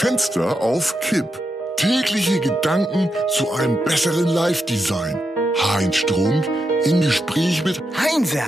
Fenster auf Kipp. Tägliche Gedanken zu einem besseren Live-Design. Heinz Strunk im Gespräch mit Heinzer,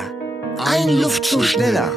ein, Luftzug schneller.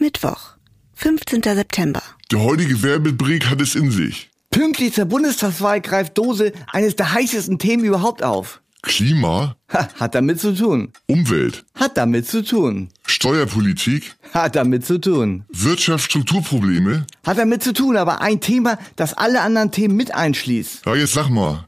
Mittwoch, 15. September. Der heutige Werbebreak hat es in sich. Pünktlich zur Bundestagswahl greift Dose eines der heißesten Themen überhaupt auf. Klima, Ha, hat damit zu tun. Umwelt, Hat damit zu tun. Steuerpolitik, Hat damit zu tun. Wirtschaftsstrukturprobleme. Hat damit zu tun, aber ein Thema, das alle anderen Themen mit einschließt. Ja, jetzt sag mal,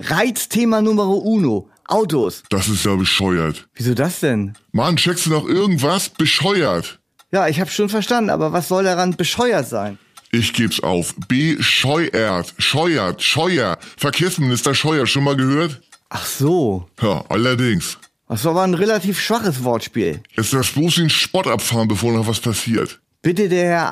Reizthema Numero uno. Autos. das ist ja bescheuert. Wieso das denn? Mann, checkst du noch irgendwas? Bescheuert. Ja, ich hab's schon verstanden, aber was soll daran bescheuert sein? Ich geb's auf. Bescheuert. Scheuert. Scheuer. Verkehrsminister Scheuer. Schon mal gehört? Ach so. Ja, allerdings. Das war aber ein relativ schwaches Wortspiel. Jetzt das bloß den Spott abfahren, bevor noch was passiert. Bitte der Herr,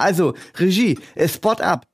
also Regie, äh, Spot up.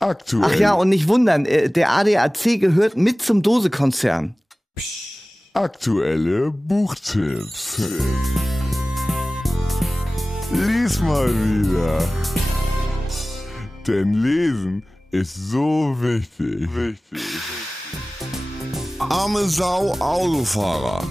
Aktuell. Ach ja, und nicht wundern, äh, der ADAC gehört mit zum Dose-Konzern. Aktuelle Buchtipps. Lies mal wieder. Denn Lesen ist so wichtig. Wichtig. Arme Sau Autofahrer.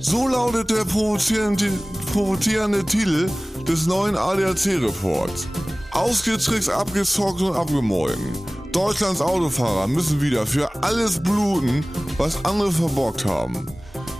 So lautet der provozierende, provozierende Titel des neuen ADAC-Reports. Ausgetrickst, abgezockt und abgemolken. Deutschlands Autofahrer müssen wieder für alles bluten, was andere verbockt haben.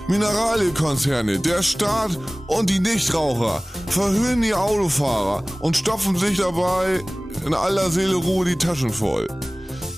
Mineralölkonzerne, der Staat und die Nichtraucher verhöhnen die Autofahrer und stopfen sich dabei in aller Seele Ruhe die Taschen voll.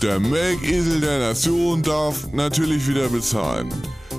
Der Melkesel der Nation darf natürlich wieder bezahlen.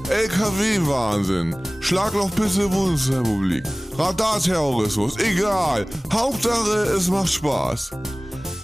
LKW-Wahnsinn, Schlaglochpisse Bundesrepublik, Radarterrorismus, egal. Hauptsache, es macht Spaß.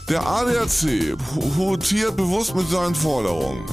Der ADAC rotiert bewusst mit seinen Forderungen.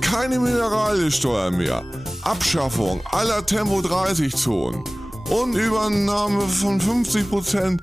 Keine Mineralölsteuer mehr, Abschaffung aller Tempo-30-Zonen und Übernahme von 50%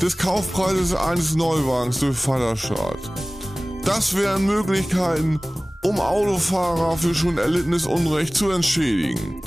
des Kaufpreises eines Neuwagens durch Vaterstaat. Das wären Möglichkeiten, um Autofahrer für schon erlittenes Unrecht zu entschädigen.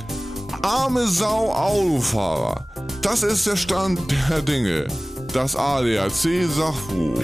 Arme Sau Autofahrer. Das ist der Stand der Dinge. Das ADAC Sachbuch.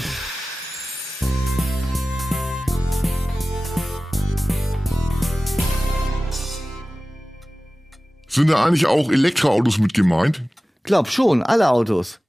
Sind da eigentlich auch Elektroautos mit gemeint? Glaub schon, alle Autos.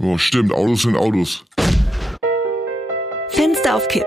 Oh, stimmt, Autos sind Autos. Fenster auf Kipp